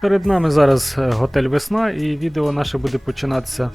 Перед нами зараз е, готель Весна, і відео наше буде починатися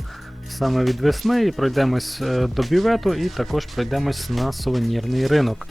саме від весни. І пройдемось е, до бювету, і також пройдемось на сувенірний ринок.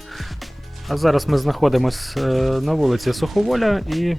А зараз ми знаходимось е, на вулиці Суховоля і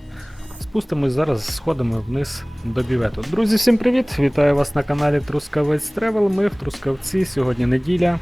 спустимось зараз сходами вниз до бювету. Друзі, всім привіт! Вітаю вас на каналі Трускавець Тревел. Ми в Трускавці. Сьогодні неділя.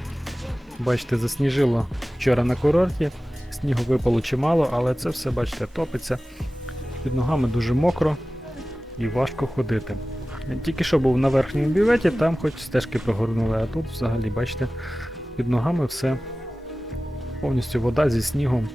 Бачите, засніжило вчора на курорті. Снігу випало чимало, але це все, бачите, топиться. Під ногами дуже мокро і важко ходити. Тільки що був на верхньому бюветі, там хоч стежки прогорнули, а тут взагалі, бачите, під ногами все повністю вода зі снігом.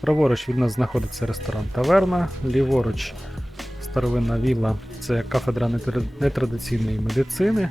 Праворуч від нас знаходиться ресторан Таверна, ліворуч старовинна вілла це кафедра нетрадиційної медицини.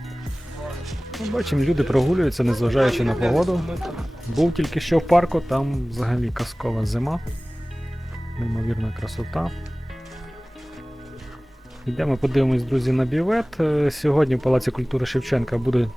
Ну, Бачимо, люди прогулюються, незважаючи на погоду. Був тільки що в парку, там взагалі казкова зима. Неймовірна красота. Йдемо подивимось, друзі, на бівет. Е, Сьогодні в Палаці культури Шевченка буде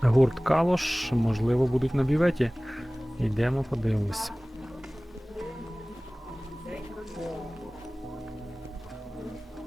гурт Калош, можливо, будуть на біветі. Йдемо подивимось.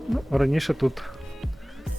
Ну, раніше тут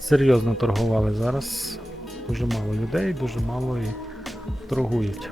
серйозно торгували, зараз дуже мало людей, дуже мало і торгують.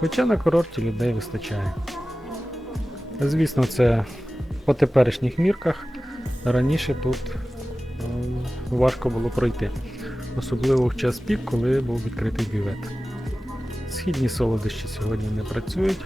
Хоча на курорті людей вистачає. Звісно, це по теперішніх мірках. Раніше тут е, важко було пройти. Особливо в час пік, коли був відкритий бювет. Східні солодощі сьогодні не працюють.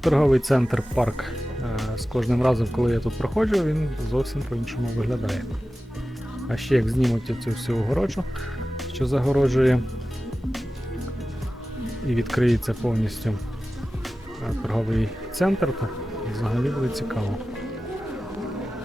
Торговий центр парк е, з кожним разом, коли я тут проходжу, він зовсім по-іншому виглядає. А ще як знімуть цю всю огорожу, що загороджує і відкриється повністю торговий центр, то взагалі буде цікаво.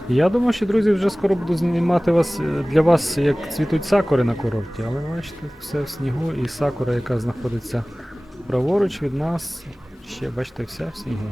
Я думаю, що друзі вже скоро буду знімати вас е, для вас, як цвітуть сакури на курорті, але бачите, все в снігу і сакура, яка знаходиться праворуч від нас, ще бачите, вся в снігу.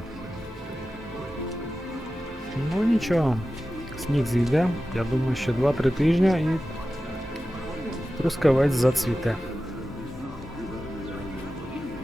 Ну нічого, сніг зійде. Я думаю, що 2-3 тижні і трускавець зацвіте.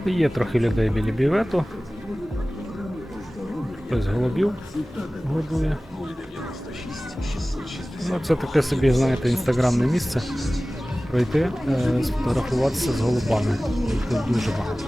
Є трохи людей біля бівету. Хтось голубів годує. Ну, це таке собі, знаєте, інстаграмне місце. Пройти, е, сфотографуватися з голубами. Їх тут дуже багато.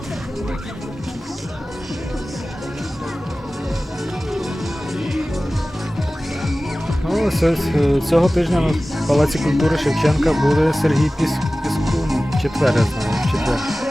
Ну, ось, е, цього тижня в Палаці культури Шевченка буде Сергій Піс... Піскун. Четвер, я знаю, четвер.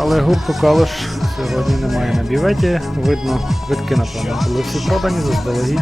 Але гурту Калош сьогодні немає на біветі. Видно, квитки, напевно, були всі продані заздалегідь.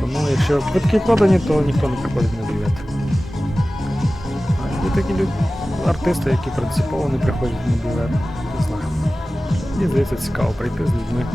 Тому якщо квитки продані, то ніхто не приходить на бівет. Є такі артисти, які принципово не приходять на бівет. Не знаю. Мені здається, цікаво прийти з людьми.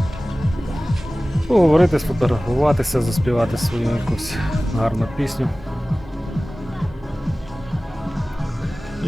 Поговорити, сфотографуватися, заспівати свою якусь гарну пісню.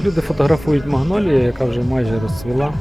Люди фотографують магнолію, яка вже майже розцвіла.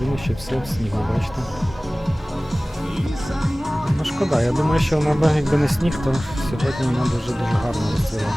Єдине, що все в снігу, бачите. Ну шкода, я думаю, що вона якби не сніг, то сьогодні вона дуже-дуже гарно розцвіла.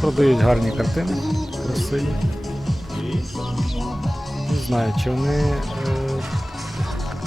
Продають гарні картини, красиві. Не знаю, чи вони е,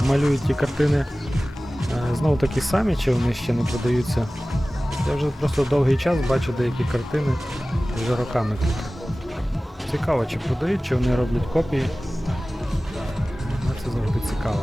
малюють ті картини е, знову такі самі, чи вони ще не продаються. Я вже просто довгий час бачу деякі картини вже роками. Цікаво, чи продають, чи вони роблять копії. Ну, Це завжди цікаво.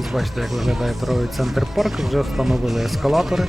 Ось бачите, як виглядає торговий центр парк, вже встановили ескалатори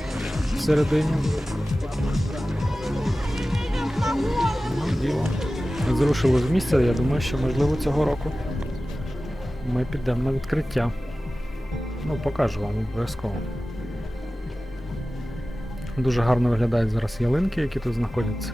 всередині. Діло. Зрушило з місця, я думаю, що можливо цього року ми підемо на відкриття. Ну, покажу вам обов'язково. Дуже гарно виглядають зараз ялинки, які тут знаходяться.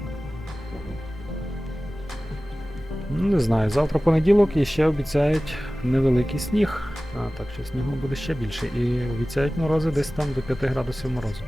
Ну, Не знаю, завтра понеділок і ще обіцяють невеликий сніг, а так що снігу буде ще більше. І обіцяють морози десь там до 5 градусів морозу.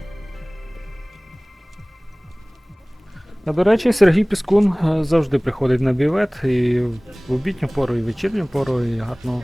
А до речі, Сергій Піскун е, завжди приходить на бівет і в обідню пору, і в вечірню пору, і гарно,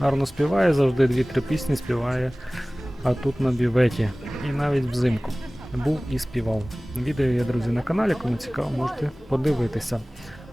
гарно співає, завжди дві-три пісні співає. А тут на біветі. І навіть взимку. Був і співав. Відео є, друзі, на каналі, кому цікаво, можете подивитися.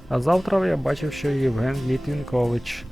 А завтра я бачив, що Євген Літвінкович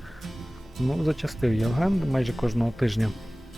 Ну, зачастив Євген майже кожного тижня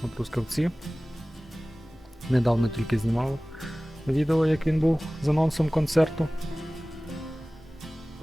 у Трускавці. Недавно тільки знімав відео, як він був з анонсом концерту.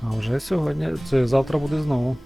А вже сьогодні, це завтра буде знову.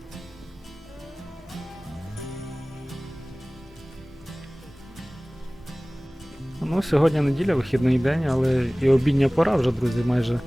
Ну, сьогодні неділя, вихідний день, але і обідня пора вже, друзі, майже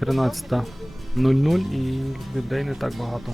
13.00 і людей не так багато.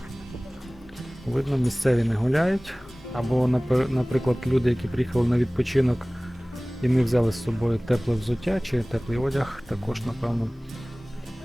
Видно, місцеві не гуляють. Або, наприклад, люди, які приїхали на відпочинок і не взяли з собою тепле взуття чи теплий одяг, також, напевно,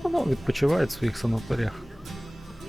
ну, відпочивають в своїх санаторіях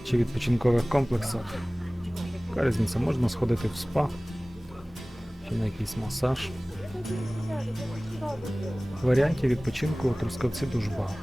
чи відпочинкових комплексах. Яка різниця, можна сходити в спа чи на якийсь масаж. Варіантів відпочинку у Трускавці дуже багато.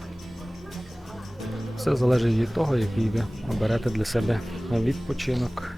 Все залежить від того, який ви оберете для себе відпочинок.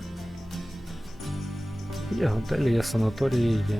Є готелі, є санаторії, є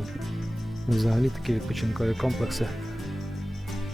взагалі такі відпочинкові комплекси,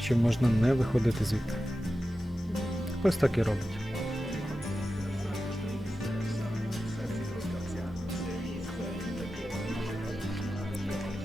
що можна не виходити звідти. Ось так і робить.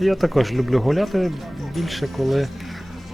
Я також люблю гуляти більше, коли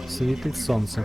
світить сонце.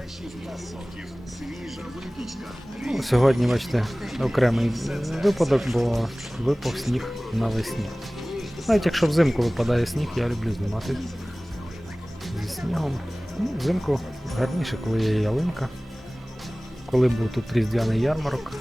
Ну, сьогодні, бачите, окремий випадок, бо випав сніг навесні. Навіть якщо взимку випадає сніг, я люблю знімати зі снігом. Ну, взимку гарніше, коли є ялинка. Коли був тут різдвяний ярмарок.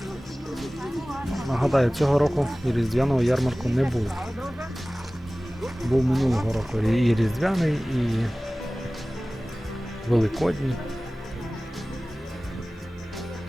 Нагадаю, цього року різдвяного ярмарку не було. Був минулого року і різдвяний, і великодній.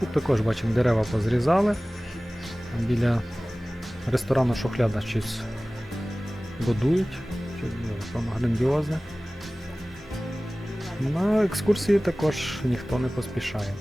Тут також бачимо дерева позрізали. Біля ресторану Шухляда щось будують, щось грандіозне. На екскурсії також ніхто не поспішає.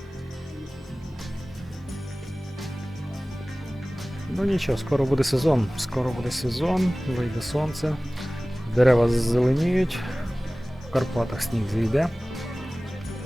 Ну нічого, скоро буде сезон, скоро буде сезон, вийде сонце, дерева зеленіють, в Карпатах сніг зійде,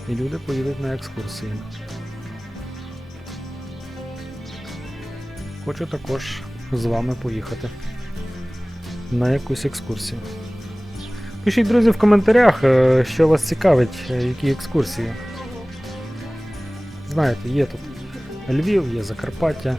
і люди поїдуть на екскурсії. Хочу також з вами поїхати на якусь екскурсію. Пишіть, друзі, в коментарях, е, що вас цікавить, е, які екскурсії. Знаєте, є тут Львів, є Закарпаття,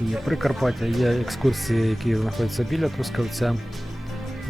є Прикарпаття, є екскурсії, які знаходяться біля Трускавця.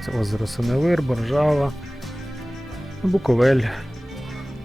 Це озеро Синевир, Боржава, Буковель,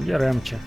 Яремче.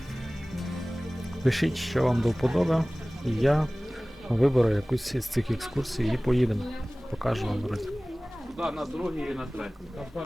Пишіть, що вам до вподоби, і я виберу якусь із цих екскурсій і поїдемо. Покажу вам, друзі. На другій і на третій.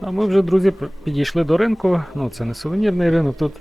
А ми вже, друзі, підійшли до ринку. Ну, це не сувенірний ринок. Тут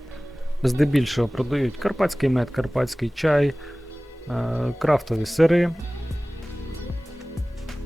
здебільшого продають карпатський мед, карпатський чай, крафтові сири,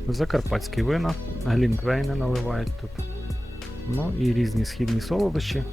закарпатські вина, глінтвейни наливають тут. Ну і різні східні солодощі.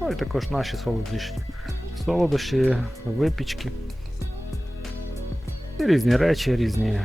Ну і також наші солодощі. Солодощі, випічки. І різні речі, різні,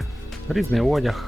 різний одяг.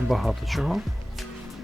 Багато чого.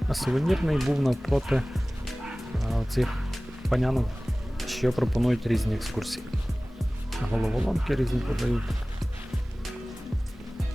А сувенірний був навпроти цих панянок, що пропонують різні екскурсії. Головоломки різні подають.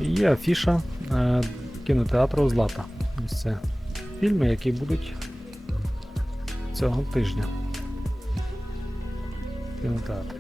І є афіша е, кінотеатру Злата. Ось це фільми, які будуть цього тижня. в Кінотеатрі.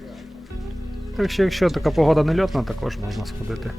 Так що, якщо така погода не льотна, також можна сходити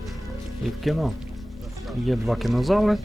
і в кіно. Є два кінозали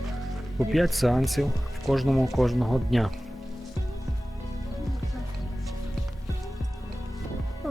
по 5 сеансів в кожному кожного дня.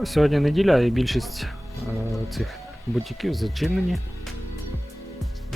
Сьогодні неділя і більшість е, цих бутіків зачинені.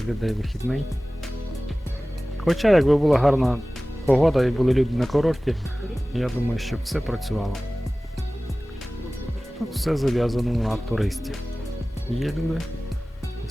Людей вихідний. Хоча, якби була гарна погода і були люди на курорті, я думаю, що все працювало. Тут все зав'язано на туристів. Є люди,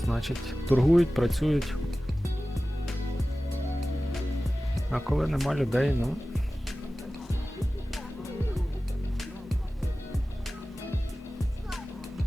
значить, торгують, працюють. А коли нема людей, ну.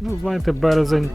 Ну, знаєте, березень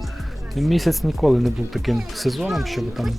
місяць ніколи не був таким сезоном, щоб там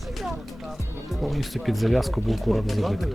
повністю під зав'язку був курорт забитий.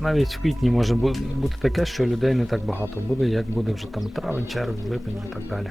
Навіть в квітні може бути таке, що людей не так багато буде, як буде вже там травень, червень, липень і так далі.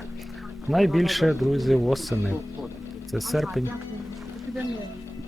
Найбільше, друзі, восени. Це серпень.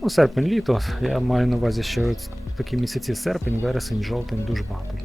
Ну, серпень, літо. Я маю на увазі, що такі місяці серпень, вересень, жовтень дуже багато.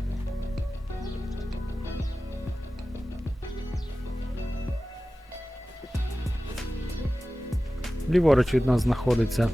Ліворуч від нас знаходиться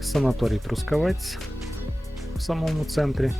санаторій Трускавець в самому центрі.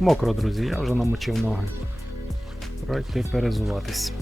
Мокро, друзі, я вже намочив ноги. Пройти перезуватись.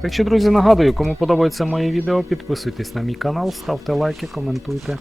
Так що, друзі, нагадую, кому подобається моє відео, підписуйтесь на мій канал, ставте лайки, коментуйте.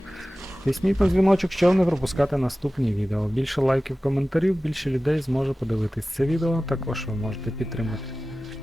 Тисніть на дзвіночок, щоб не пропускати наступні відео. Більше лайків, коментарів, більше людей зможе подивитись це відео. Також ви можете підтримати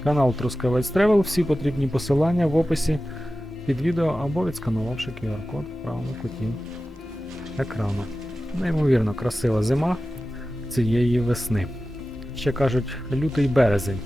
канал Трускавець Тревел. Всі потрібні посилання в описі під відео або відсканувавши QR-код в правому куті екрану. Неймовірно красива зима цієї весни. Ще кажуть, лютий березень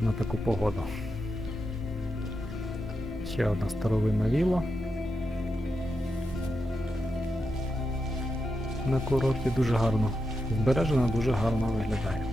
на таку погоду. Ще одна старовинна віла. На курорті дуже гарно збережена, дуже гарно виглядає.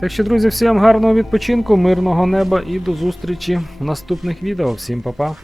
Так що, друзі, всім гарного відпочинку, мирного неба і до зустрічі в наступних відео. Всім па-па!